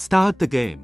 Start the game.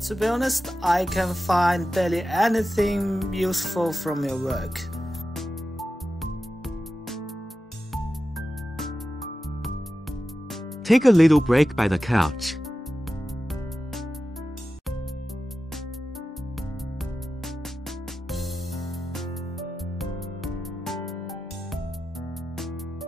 To be honest, I can find barely anything useful from your work. Take a little break by the couch.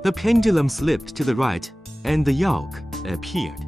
The pendulum slipped to the right and the yolk appeared.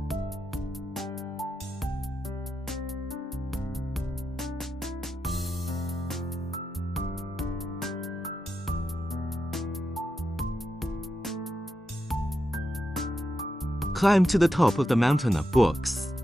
Climb to the top of the mountain of books.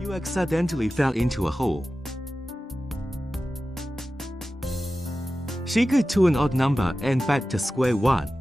You accidentally fell into a hole. Shake it to an odd number and back to square one.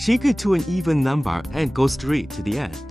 Shake it to an even number and go straight to the end.